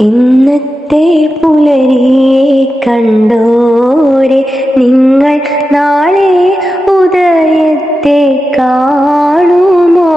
ഇന്നത്തെ പുലരിയെ കണ്ടോരെ നിങ്ങൾ നാളെ ഉദയത്തെ കാണുമോ?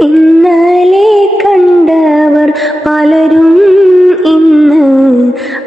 ഇന്നലെ കണ്ടവർ പലരും ഇന്ന്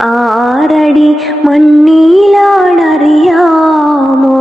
ആറടി മണ്ണിലാണറിയാമോ?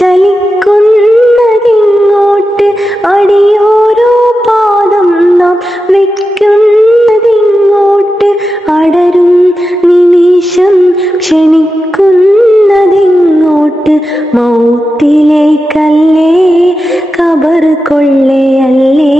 ചലിക്കുന്നതിങ്ങോട്ട് അടിയോരോ പാദം നാം വെക്കുന്നതിങ്ങോട്ട് അടരും നിമിഷം ക്ഷണിക്കുന്നതിങ്ങോട്ട് മൗത്തിലേക്കല്ലേ? കബർ കൊള്ളയല്ലേ?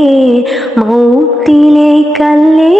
മൗത്തിലേക്കല്ലേ?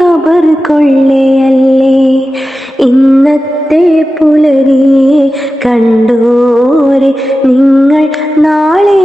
കബർ കൊള്ളയല്ലേ? ഇന്നത്തെ പുലരി കണ്ടോരെ നിങ്ങൾ നാളെ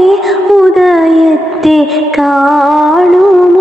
ഉദയത്തെ കാണുമോ?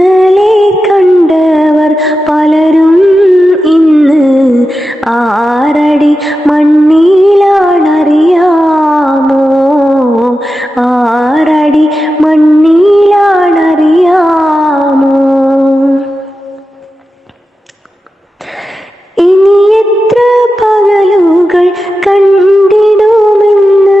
കണ്ടിടുമെന്ന്.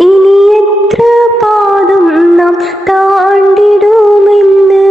ഇനി എത്ര പാദം നാം താണ്ടിടുമെന്ന്.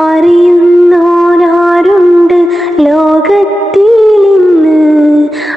അറിയുന്നോനാരുണ്ട് ലോകത്തിലിന്ന്.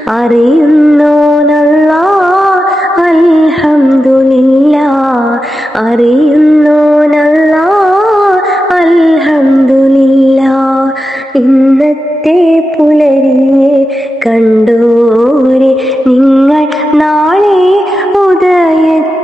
അറിയുന്നോനല്ല അൽഹംദുലില്ല. അറിയുന്നോനല്ല അൽഹംദുലില്ല. ഇന്നത്തെ പുലരിയെ കണ്ടോരെ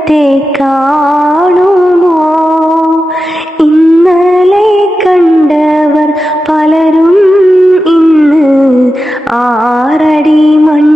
ഉദയത്തെ കാണുമോ? ഇന്നലെ കണ്ടവർ പലരും ഇന്ന് ആറടി മണ്ണിലാണറിയാമോ